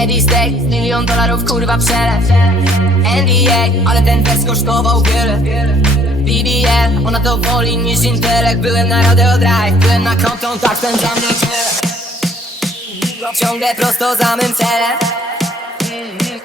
Eddie Steak, milion dolarów kurwa przelew NDA, ale ten wers kosztował wiele. BBL, ona to woli niż intelekt. Byłem na Rodeo Drive, byłem na konton, tak spędzam niedzielę Ciągle prosto za mym celem.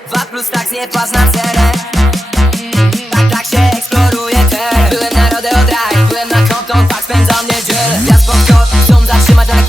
Dwa plus tak nie płacz na cenę. Tak, tak się eksploruje teren Byłem na Rodeo Drive, byłem na konton, tak spędzam niedzielę. Ja spoko, chcą zatrzymać, ale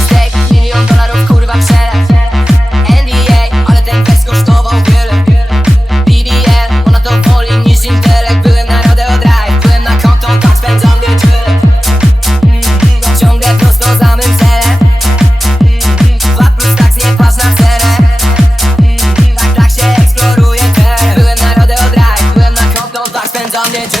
张天君，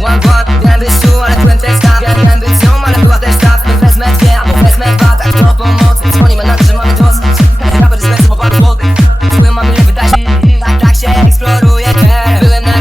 万贯。